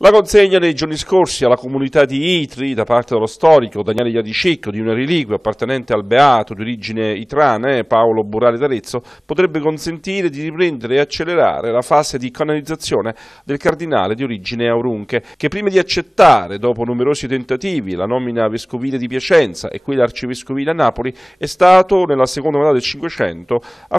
La consegna dei giorni scorsi alla comunità di Itri da parte dello storico Daniele Iadicicco di una reliquia appartenente al beato di origine itrana eh, Paolo Burale d'Arezzo potrebbe consentire di riprendere e accelerare la fase di canonizzazione del cardinale di origine aurunche che prima di accettare, dopo numerosi tentativi, la nomina vescovile di Piacenza e quella arcivescovile a Napoli è stato nella seconda metà del Cinquecento a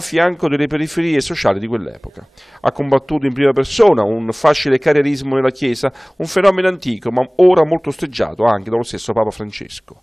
fianco delle periferie sociali di quell'epoca. Ha combattuto in prima persona un facile carrierismo nella Chiesa un fenomeno antico ma ora molto osteggiato anche dallo stesso Papa Francesco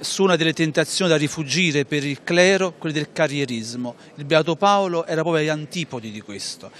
su una delle tentazioni da rifugire per il clero, quelle del carrierismo. Il Beato Paolo era proprio agli antipodi di questo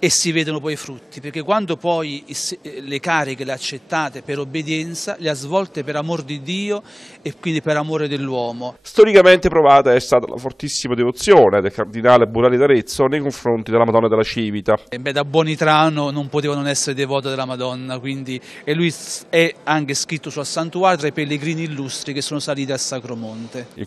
e si vedono poi i frutti, perché quando poi le cariche le accettate per obbedienza, le ha svolte per amor di Dio e quindi per amore dell'uomo. Storicamente provata è stata la fortissima devozione del cardinale Burali d'Arezzo nei confronti della Madonna della Civita. E beh, da Bonitrano non poteva non essere devoto della Madonna, quindi, e lui è anche scritto sul santuario tra i pellegrini illustri che sono saliti al Sacromonte. Il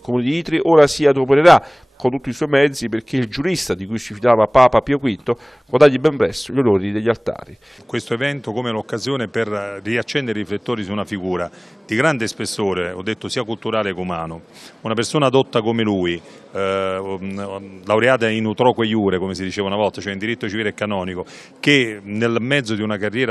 comune di Itri ora si adopererà con tutti i suoi mezzi perché il giurista di cui si fidava Papa Pio V guadagni ben presto gli onori degli altari. Questo evento come l'occasione per riaccendere i riflettori su una figura di grande spessore, ho detto sia culturale che umano, una persona adotta come lui, eh, laureata in utroque iure come si diceva una volta, cioè in diritto civile e canonico, che nel mezzo di una carriera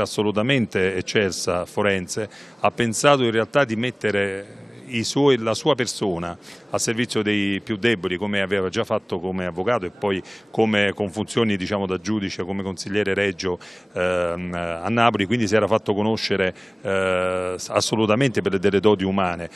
assolutamente eccelsa forense ha pensato in realtà di mettere suoi, la sua persona a servizio dei più deboli come aveva già fatto come avvocato e poi come, con funzioni diciamo, da giudice come consigliere reggio eh, a Napoli, quindi si era fatto conoscere eh, assolutamente per delle doti umane,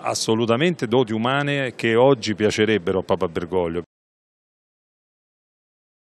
assolutamente doti umane che oggi piacerebbero a Papa Bergoglio.